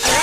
Yeah.